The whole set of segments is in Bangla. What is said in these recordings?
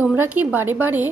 তোমরা কি বারে বারে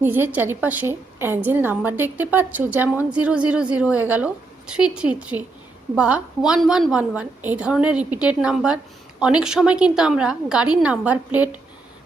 নিজের চারিপাশে অ্যাঞ্জেল নাম্বার দেখতে পাচ্ছ? যেমন জিরো জিরো জিরো হয়ে গেল থ্রি থ্রি থ্রি বা ওয়ান ওয়ান ওয়ান ওয়ান। এই ধরনের রিপিটেড নাম্বার অনেক সময় কিন্তু আমরা গাড়ির নাম্বার প্লেট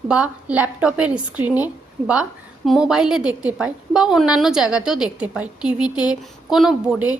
বা ল্যাপটপের স্ক্রিনে বা মোবাইলে দেখতে পাই বা অন্যান্য জায়গাতেও দেখতে পাই। টিভিতে, কোনো বোর্ডে,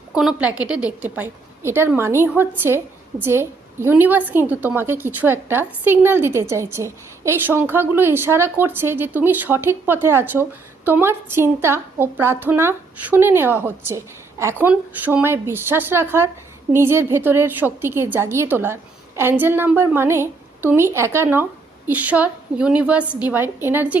কোনো প্ল্যাকেটে দেখতে পাই। এটার মানেই হচ্ছে যে ইউনিভার্স কিন্তু তোমাকে কিছু একটা সিগন্যাল দিতে চাইছে। এই সংখ্যাগুলো ইশারা করছে যে তুমি সঠিক পথে আছো, তোমার চিন্তা ও প্রার্থনা শুনে নেওয়া হচ্ছে। এখন সময় বিশ্বাস রাখার, নিজের ভেতরের শক্তিকে জাগিয়ে তোলার। অ্যাঞ্জেল নাম্বার মানে তুমি একা নও, ঈশ্বর ইউনিভার্স ডিভাইন এনার্জি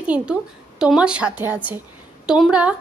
কিন্তু তোমার সাথে আছে। তোমরা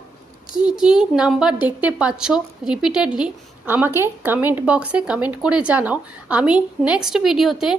কি কি নাম্বার দেখতে পাচ্ছ? রিপিটেডলি আমাকে কমেন্ট বক্সে কমেন্ট করে জানাও। আমি নেক্সট ভিডিওতে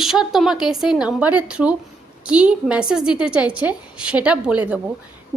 ঈশ্বর তোমাকে সেই নাম্বারের থ্রু কি মেসেজ দিতে চাইছে সেটা বলে দেবো।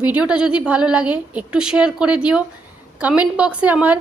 ভিডিওটা যদি ভালো লাগে, একটু শেয়ার করে দিও। কমেন্ট বক্সে আমার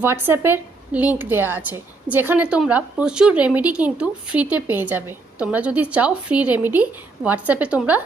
হোয়াটসঅ্যাপের লিংক দেওয়া আছে, যেখানে তোমরা প্রচুর রেমেডি কিন্তু ফ্রিতে পেয়ে যাবে। তোমরা যদি চাও ফ্রি রেমেডি হোয়াটসঅ্যাপে তোমরা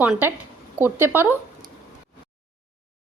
কন্ট্যাক্ট করতে পারো।